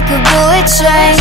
Like a bullet train.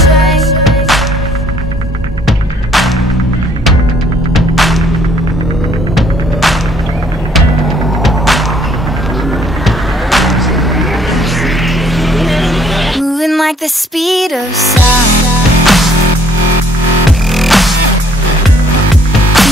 Moving like the speed of sound.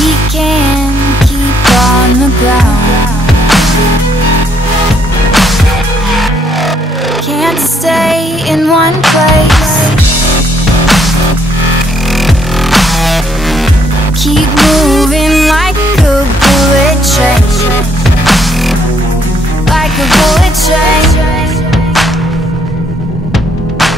We can Can't stay in one place. Keep moving like a bullet train. Like a bullet train.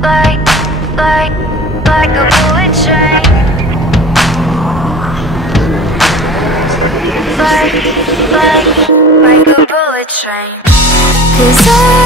Like, like, like a bullet train. Like, like, like a bullet train. Cause I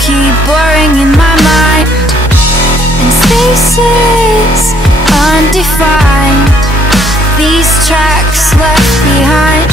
keep blurring in my mind. And spaces undefined. These tracks left behind.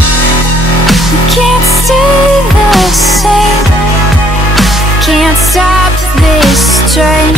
You can't stay the same. Can't stop this train.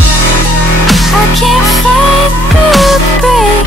I can't find the brakes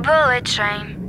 bullet train.